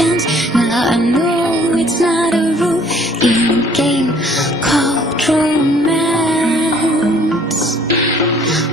Now I know it's not a rule in a game called romance.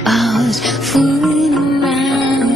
I was fooling around.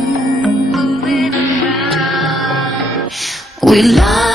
We love.